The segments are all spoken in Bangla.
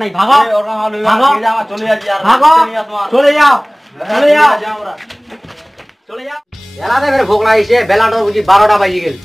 নাই ভাগো। ভাগো। চলে যাচ্ছি আর ভাগো। তোমার। চলে যাও চলে যাও। হ্যাঁ। চলে যাও। বেলাতে ফের ভোগ বেলাটা বুঝি বারোটা বাজি গেল।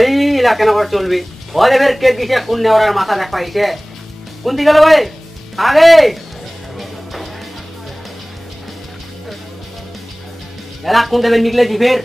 এই লা কেন করে চলবি? ফের কে দিছে কোন নেওয়ার মাথা দেখ পাইছে কোন দিকে গেল ভাই আগে। এলা কোন দেবে নিকলে দি ফের?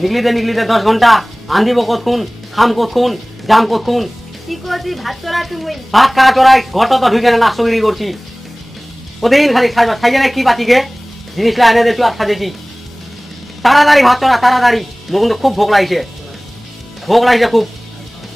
নিকলিতে নিকলিতে দশ ঘণ্টা। আন্দিব কতক্ষণ খাম কতক্ষণ জাম কতক্ষণ কি করছি ভাত চড়া তুমি ভাত খাওয়া চড়াই ঘরটা তো ঢুকে না করছি। প্রতিদিন খালি খাইবা খাইছে না কি পাতিকে জিনিসটা এনে দিয়েছি আর তাড়াতাড়ি ভাত চড়া তাড়াতাড়ি। খুব ভোগ লাগছে। ভোগ লাগছে খুব।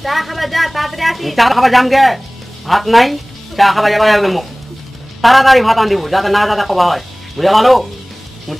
চা খাবা যা তাড়াতাড়ি আসি। চা খাবা যাম গে। ভাত নাই চা খাবা যাবা যাবে মোক তাড়াতাড়ি ভাত আন দিব যাতে না যাতে খবা হয়। বুঝা ভালো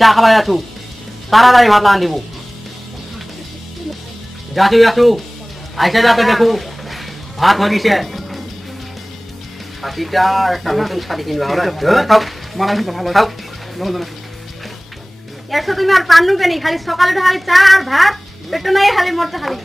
চা খাবা যাচ্ছু। তাড়াতাড়ি ভাত আন দিব। যাচ্ছু যাচ্ছু। আইসে যাতে দেখু। ভাত হয়ে ছাতিটা একটা নতুন ছাতি কিনবা হবে থাক। থাক। একশো তুমি আর পান্নু কেনি খালি সকালে খালি চা আর ভাত পেটো নাই খালি মরতে খালি।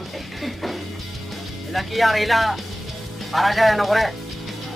এলা কি আর এলা পারা যায় না করে?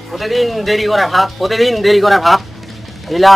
প্রতিদিন দেরি করে ভাত প্রতিদিন দেরি করে ভাত। এলা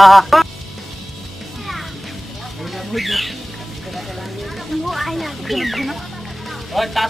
চা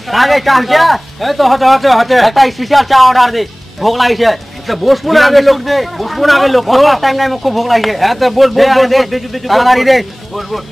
হচ্ছে এই তো হচ্ছে হচ্ছে হচ্ছে একটা স্পেশাল চা অর্ডার দে ভোগ লাগছে আচ্ছা, বসবো না আগে লোক দে বসবো না আগে লোক বসার টাইম নাই মোক খুব ভোগ লাগছে হ্যাঁ তো বস বস দে, বস দে, বস দেজু দেজু তাড়াতাড়ি দে বস বস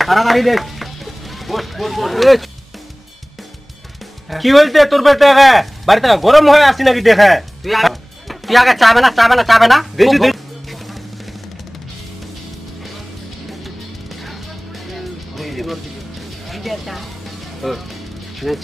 তাড়াতাড়ি দে বস বস বস এই। কি হয়েছে তোর বাড়িতে আগে বাড়িতে গরম হয়ে আসি নাকি দেখে তুই আগে তুই আগে চাবে না চাবে না চাবে না দেজু খুব দেজু ভোগ-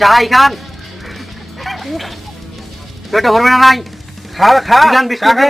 চা খান। পেটে ভরবে না নাই? খা খা বিধান বিস্কুট দে।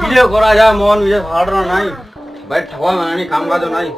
কিরে করা যায় মন বিজয় ভালো নাই। ভাই ঠকা মানে কাম কাজ নাই।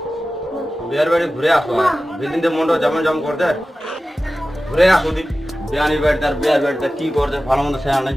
বিয়ার বাড়ি ঘুরে আসো বিদিন মনটা যেমন যেমন করতে ঘুরে আসো দি। বিয়ানি বেড়তে আর বিয়ার বেড়তে কি করতে ভালো মন্দ সেরা নাই।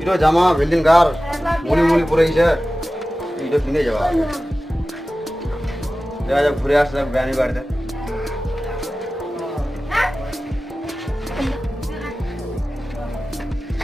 ইটো জামা বিল্ডিং কার মুড়ি মুড়ি পরে গেছে ইটো কিনে যাওয়া। দেখা যাক ঘুরে আসতে বিয়ানি বাড়িতে।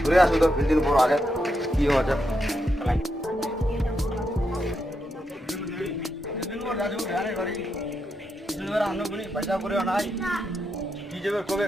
ঘুরে আসো তো বিল্ডিং পর আগে। কি হচ্ছে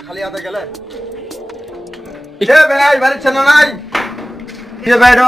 খালি হাতে গেলে বেড়াই বাড়ির ছেলে নাই। কি বাইর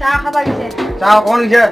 চা খাবা গেছে। চা কোন গেছে?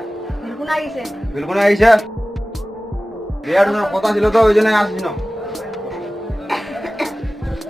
বিলকুনা গেছে। বিলকুল আইছে বিয়ার জন্য কথা ছিল তো ওই জন্য আসছি না।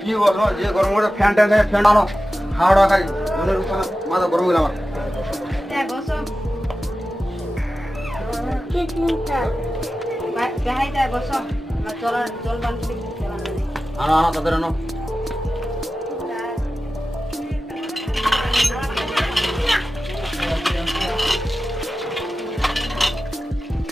কি বলো যে গরম করে ফ্যান ট্যান ফ্যান আনো। খাওয়া দাওয়া খাই। মনের মাথা গরম গেল আমার। হ্যাঁ জল বান্ধবী আনো আনো তাদের আনো।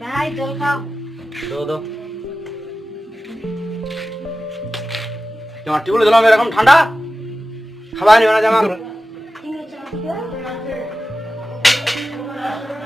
বেহাই জল খাও। দো দো। তোমার টিউবওয়েল দিলাম এরকম ঠান্ডা? খাবার নিবে না জামা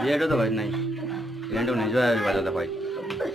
বিয়েটা তো ভাই নাই। ব্যান্ডও নেই জয় বাজাতে ভাই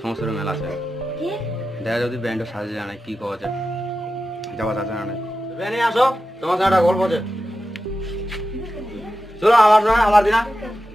সমস্ত মেলা আছে দেখা যদি ব্যান্ডও সাজে জানে কি কছে যাওয়া আছে না ব্যানে আসো তোমার সাথে একটা গল্প আছে। চলো আমার নয় আমার দিনা।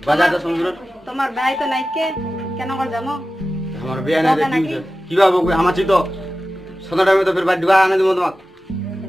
বাজারটা সমুদ্র। তোমার বেহাই তো নাই কে? কেন করে যাব? আমার বিয়ে নাই কি? কীভাবে আমার চিত সন্ধ্যা টাইমে তো ফের বাড়ি ঢুকা আনে দেবো তোমাকে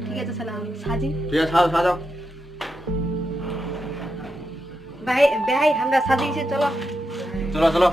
ঠিক আছে সালাম। সাজি। ঠিক আছে সাজাও সাজাও বেহাই বেহাই আমরা সাজি গেছি চলো। চলো চলো।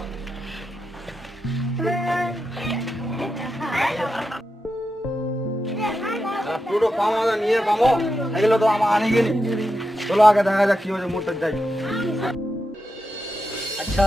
পুরো পামো নিয়ে পামো। এগুলো তো আমার আনি গেলি চলো আগে দেখা যাক কি হয়েছে মোটর যাই। আচ্ছা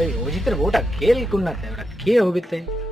ওই অজিতের বউটা গেল কোননাতে ওটা কে হবে তে তো?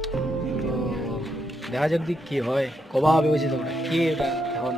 দেখা যাক দি কি হয়, কবা হবে ওটা কে ওটা এখন?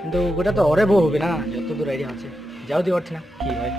কিন্তু ওটা তো অরে বউ হবে না, যতদূর আইডিয়া আছে। যাও দি পারছি না কি হয়?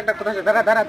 একটা কথা দাঁড়া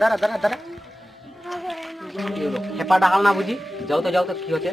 না বুঝি। যাও তো যাও তো, কি হচ্ছে?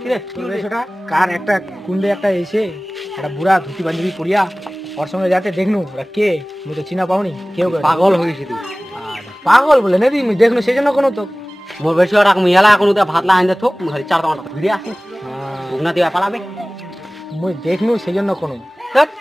কিরে একটা একটা এসে একটা বুড়া ধুতি ওর সঙ্গে দেখনু কে? তো চিনা পাওনি। কেউ পাগল হয়েছি তুই। পাগল বলে নেদি মুই দেখনু সেই জন্য কোনো তো। মোর বেশি রাখ মুই এলা কোনো ভাত লা আইন্দে থোক খালি চার দোকানটা ঘুরে আসি। উগনাতি পালাবে। মুই দেখনু সেই জন্য কোনো।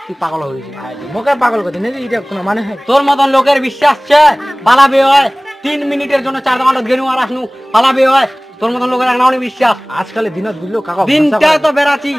তুই পাগল হয়েছিস মোকে পাগল করতে নেদি এটা কোনো মানে হয়? তোর মতন লোকের বিশ্বাস ছে পালাবে হয়। তিন মিনিটের জন্য চার দোকানটা গেনু আর আসনু। পালাবে হয়। তোর মতন লোকের একটা অনেক বিশ্বাস। আজকালে দিনত বুঝলো কাকা দিনটা তো বেড়াচ্ছি।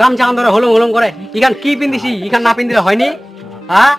গামছা ধরে হলুম হলুম করে। ইখান কি পিন্দিছি ইখান না পিন্দিলে হয়নি হ্যাঁ?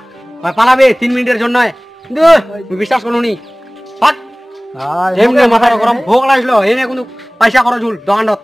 পালাবে তিন মিনিটের জন্য বিশ্বাস করুনি পাক এমনি মাথা গরম ভোগ এনে কোনো পয়সা খরচ হল দোকানত।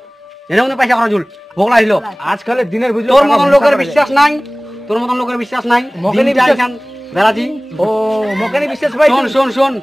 এনে কোনো পয়সা খরচ হল ভোগ লাগল। আজকালে দিনের বুঝলো তোর মতন লোকের বিশ্বাস নাই তোর মতন লোকের বিশ্বাস নাই। মকেনি বিশ্বাস- বেড়াচ্ছি। ও মোকে নি বিশ্বাস ভাই শোন শোন শোন।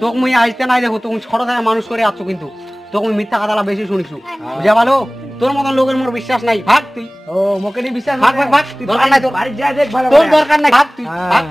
তোকে মুই আইতে নাই দেখো তখন ছোট থেকে মানুষ করে আছো কিন্তু। তোকে মুই মিথ্যা কথা বেশি শুনিছু। বুঝা ভালো তোর মতন লোকের মোর বিশ্বাস নাই। ভাগ তুই। ও মোকে নি বিশ্বাস ভাগ ভাগ ভাগ। তুই দরকার নাই তোর। বাড়ি যা দেখ ভালো তোর দরকার নাই। ভাগ তুই। হ্যাঁ। ভাগ।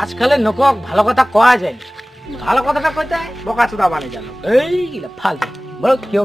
আজকালে নকক ভালো কথা কয়া যায়। ভালো কথাটা কইতে বোকা চুদা বানি জানো এই গিলা ফালতু। বলো কেউ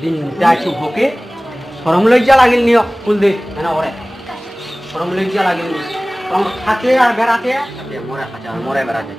দিন যাইছু ভোকে, শরম লজ্জা লাগিল নিও ফুল দে না ওরে, শরম লজ্জা লাগিল তখন থাকে আর বেড়াতে মরে খাচ্ছে মরে বেড়াতে।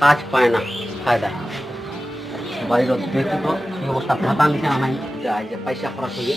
কাজ পায় না, ফায়দা। বাড়ির দেখি তো কি অবস্থা, ভাত আনছে না যে পয়সা খরচ হয়ে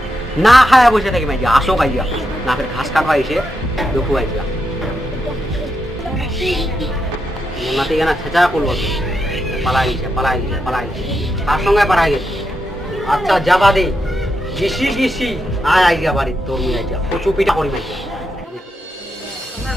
না খায়া বসে থাকি মাইয়া আসো আইয়া না ফের ঘাস কাটা আইসে দেখো নাতি কেনা ছেঁচা করব পালাই গেছে পালাই গেছে পালাই গেছে। তার সঙ্গে পালাই গেছে। আচ্ছা যাবা দে গেছি গেছি আয় আই গিয়া বাড়ি তোর মিলাই যা কচু পিঠা করি মাইয়া আমার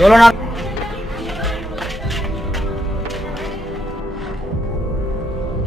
গায়ে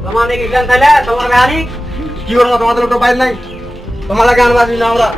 তোমার তাহলে কি করব তোমাদের তো বাইর নাই। তোমার লাগে আনবা না আমরা।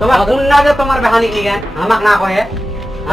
তোমার কোন না যে তোমার বেহানি কি জ্ঞান আমাক না কয়ে।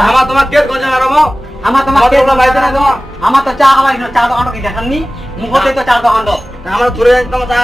আমার তোমার কেস গঞ্জা মারবো? আমার তোমার আমার কে তো না তোমার। আমার তো চা খাওয়াই চা দোকান কি দেখাননি মুখতে তো চা দোকান তো আমরা ঘুরে তোমার চা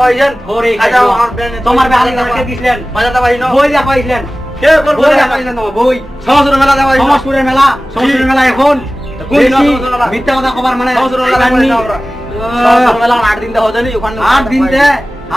খাইছেন তোমার বেহানি কে দিছিলেন। বাজাতে কে বই তোমার বই। সমস্ত মেলা মেলা মেলা এখন। মিথ্যা কথা কবার মানে মেলা আট দিন তো হচ্ছে ওখানে আট দিনতে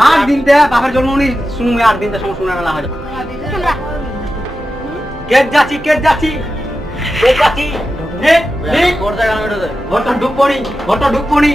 আট দিনতে বাপের জন্ম উনি শুনুন আট দিনতে সমাজপুরের মেলা হয় কেট যাচ্ছি কেট যাচ্ছি কেট যাচ্ছি নে, নে। করতে গেলাম এটাতে ঘরটা ঢুকবনি ঘরটা ঢুকবনি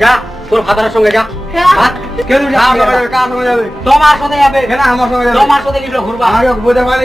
যা তোর ফাদারের সঙ্গে যা হ্যাঁ? কেউ যা কার সঙ্গে যাবে? কার সঙ্গে যাবে তোমার সাথে যাবে আমার সঙ্গে যাবে তোমার সাথে ঘুরবা বই মানে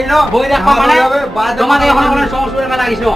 তোমাদের এখন। মেলা গেছিল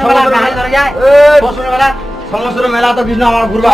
মেলা যায় এই! মেলা সমস্ত মেলা তো কৃষ্ণ আমার ঘুরবা।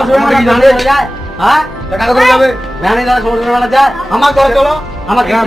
যায়। হ্যাঁ? টাকা করে যাবে। বেহালি ধরে সমস্যার মেলা যায়। আমার চলো। আমার এখানে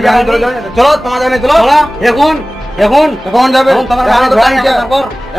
এখন। কখন যাবে। এখন তোমার এখন তো টাইম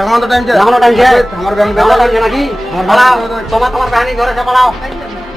এখন তো টাইম এখনও টাইম আমার ব্যাংক এখনও টাইম নাকি? আমার পালাও। ব্যাংক তোমার তোমার বেহানি ধরে সে পালাও।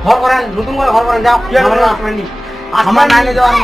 ঘর করেন নতুন করে ঘর করেন যাও। আমার করব? আসবেন নি। আমার আসবেন নাইলে নি। যাওয়ার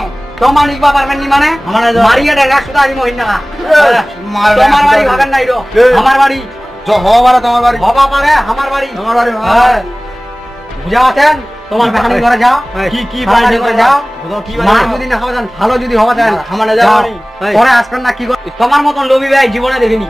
তোমার নিকবা পারবেন নি মানে। মারিয়ে তোমার বাড়ি বাড়ি নাই আমার বাড়ি তো হওয়া পারে তোমার বাড়ি হওয়া পারে আমার বাড়ি আমার বাড়ি হ্যাঁ। পারে। বুঝা আছেন তোমার ঘরে যাও। কি কি করে যাও। কি মার যদি না যান ভালো যদি হওয়া আমার না। এই। পরে আসবেন না কি তোমার মতন লোভি ভাই জীবনে দেখিনি।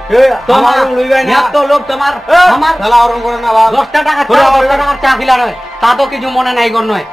তোমার ভাই না। লোভ তোমার আমার। খেলা করে না বাবা টাকা করে চা, খিলা নয়। তা তো কিছু মনে নাই গর নয়।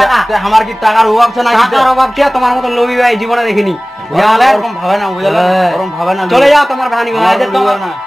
টাকা। আমার কি টাকার অভাব আছে না টাকার অভাব কে তোমার মতন লোভি ভাই জীবনে দেখিনি? না না চলে যাও তোমার ভানি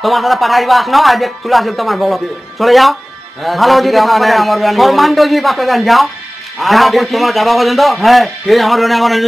তোমার সাথে পাঠাই দিবা আসনো আজ চলে আসবে তোমার বড় চলে যাও। ভালো চাকরি যদি আমার পাঠাই, নাই, আমার ভানি সম্মান তো যদি পাঠাই যাও। হ্যাঁ। ঠিক আছে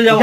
যাও।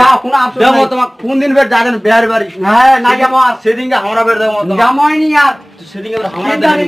কোনো দিন বের যাবেন বিহার হ্যাঁ না যাব। আর। সেদিনকে আমরা বের আর যাও।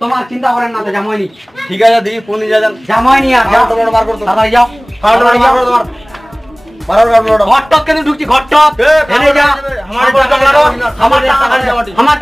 তোমার করো আমার আমার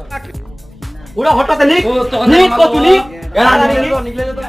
টাকা পুরো হঠাৎ লিক লিক কত লিক। এরা নিকলে যেত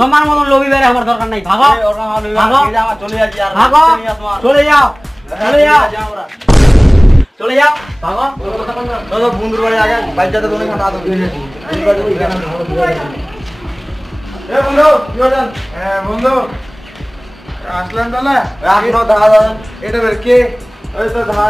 তোমার মতন লবি বেড়ে আমার দরকার নাই। ভাগো ভাগো। চলে যাচ্ছি আর ভাগো চলে যাও চলে যাও হ্যাঁ, চলে যাও। ভাগো। তো বন্ধুর বাড়ি আগে বাইক তুমি ঘণ্টা আদর এ বন্ধু কি হলেন হ্যাঁ বন্ধু আসলেন তাহলে? রাখো দাদা। এটা বের কে? ওই তো দাদা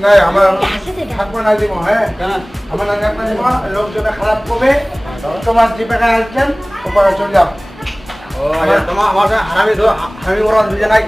নাই আমার থাকব না দিব হ্যাঁ? কেন? আমার না থাকব দিব লোকজনে খারাপ করবে তোমার যে আসছেন ওপারে চলে যাও। তোমার আমার হারামি হারামি নাই।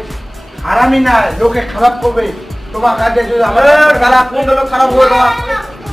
না লোকে খারাপ করবে। তোমার কাছে যদি আমার খারাপ কোন লোক খারাপ হয়ে তোমার?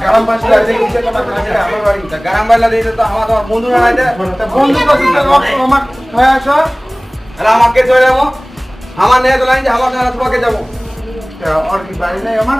গ্রাম বাসী দেখছে তোমার কাছে আমার বাড়ি। গ্রাম তো আমার তোমার বন্ধু না নাই দে তা বন্ধু তো তোমার হয়ে আসো তাহলে আমাকে চলে যাব? আমার নিয়ে যে আমার তোমাকে যাব। ওর কি বাড়ি নাই আমার?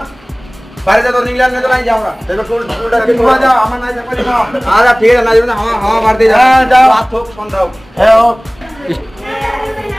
বাড়িতে তো ইংল্যান্ড তো লাইন যাব না। দেখো টোল টোলটা তা তোমরা যাও আমার নাই যাবে না আচ্ছা ঠিক আছে না যাবে না যাও হ্যাঁ, যাও। হোক সন্ধ্যা হোক। হ্যাঁ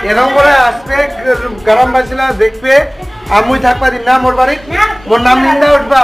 এরকম করে আসবে গ্রামবাসীরা দেখবে আর মুই থাকবা দিম না মোর বাড়ি? মোর নাম নিন্দা উঠবা।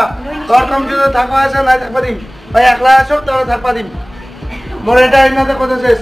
তোর কম যদি থাকবা আসে নাই থাকবা দিম। ভাই একলা আসো তোর থাকবা দিম। মোর এটা কথা শেষ?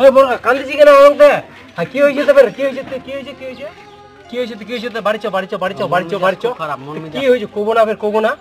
ওই বল কান্দিছি কেন আমাকে? হ্যাঁ কি হয়েছে কি হয়েছে? কি হয়েছে? কি হয়েছে? কি হয়েছে তো? কি হয়েছে তো? বাড়ি চ বাড়ি চ বাড়ি চ বাড়ি চ বাড়ি চ খারাপ, মন কি হয়েছে? কোবো না ফের কোবো না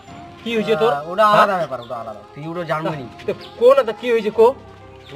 কি হয়েছে তোর? ওটা হ্যাঁ? আলাদা ব্যাপার ওটা আলাদা। তুই ওটা জানবই নি। তো কো না তো কি হয়েছে কো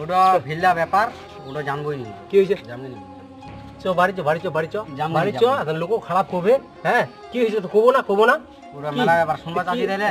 ওটা ভিল্লা ব্যাপার ওটা জানবই নি। কি হয়েছে? নি। চ বাড়ি চ বাড়ি চ বাড়ি চ বাড়ি চ লোক খারাপ করবে। হ্যাঁ কি হয়েছে তো কোবো না কোবো না ওটা মেলা ব্যাপার শুনবা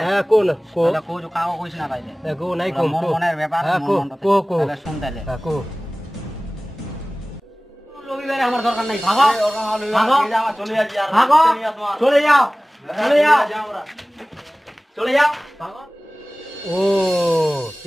হ্যাঁ কো না কো কো কাও কইছ না তাইলে। হ্যাঁ, কো নাই কো মন মনের ব্যাপার হ্যাঁ কো কো হ্যাঁ কো লবি আমার দরকার নাই। ভাগো। চলে যাচ্ছি আর ভাগো। চলে যাও। চলে যাও। চলে যাও। ভাগো। ও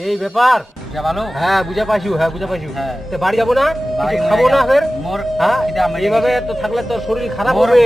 এই ব্যাপার। বুঝা ভালো হ্যাঁ বুঝা পাইছু হ্যাঁ বুঝা পাইছু। হ্যাঁ। তো বাড়ি যাব না? কিছু খাব না ফের? মোর হ্যাঁ? এইভাবে তো থাকলে তোর শরীর খারাপ হবে।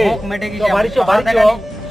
চ বাড়ি চ সকাল বাড়ি চ।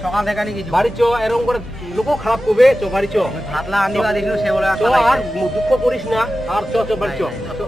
সকাল দেখানি কিছু বাড়ি চ এরকম করে লোকও খারাপ করবে। চ বাড়ি চ। ভাতলা আন্দিবা দেখল সে বলে চ আর দুঃখ করিস না। আর চ চ বাড়ি চ চ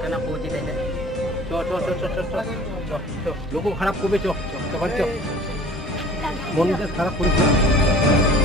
চ চ চ চ। লোক খারাপ করবে চ চবার চ মনটা খারাপ করেছে